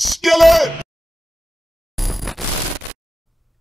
Skillet!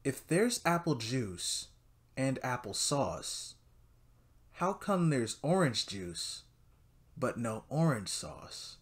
If there's apple juice and apple sauce, how come there's orange juice but no orange sauce?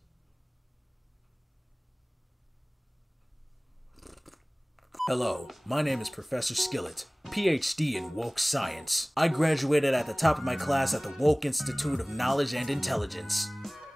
Hello, my name is Professor Skillet, PhD in woke science. I graduated at the top of my class at the Woke Institute of Knowledge and Intelligence,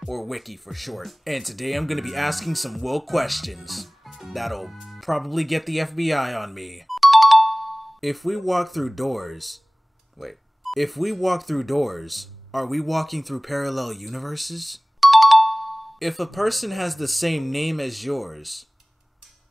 or Wiki for short. And today I'm gonna be asking some woke questions. That'll probably get the FBI on me. If we walk through doors, wait, if we walk through doors, are we walking through parallel universes? If a person has the same name as yours,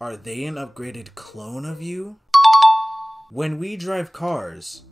are they an upgraded clone of you? When we drive cars,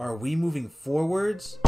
are we moving forwards?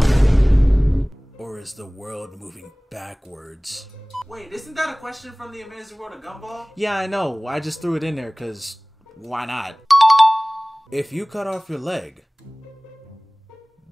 Or is the world moving backwards? Wait, isn't that a question from the Amazing World of Gumball? Yeah, I know. I just threw it in there because why not? If you cut off your leg,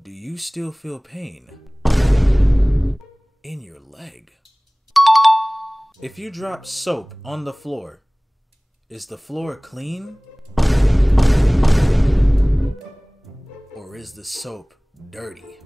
do you still feel pain in your leg? If you drop soap on the floor, is the floor clean? Or is the soap dirty?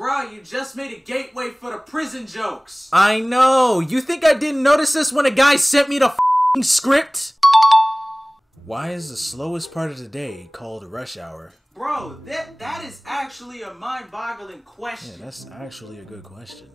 Bruh, you just made a gateway for the prison jokes. I know! You think I didn't notice this when a guy scent me the fing script? Why is the slowest part of the day called rush hour? Bro, that that is actually a mind-boggling question. Yeah, question. that's actually a good question.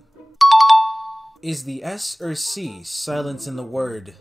Is the S or C silence in the word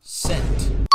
sent?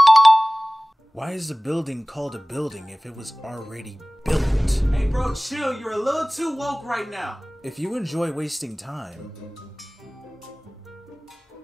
Why is the building called a building if it was already built? Hey, bro, chill. You're a little too woke right now. If you enjoy wasting time,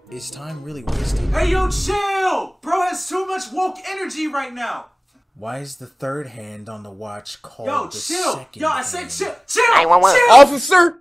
is time really wasted? Hey, yo, chill. Bro has too much woke energy right now. Why is the third hand on the watch called Yo, the chill. second Yo, I said hand? chill. Chill. Chill. Officer,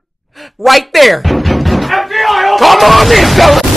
right there. Oh Come on in, fella.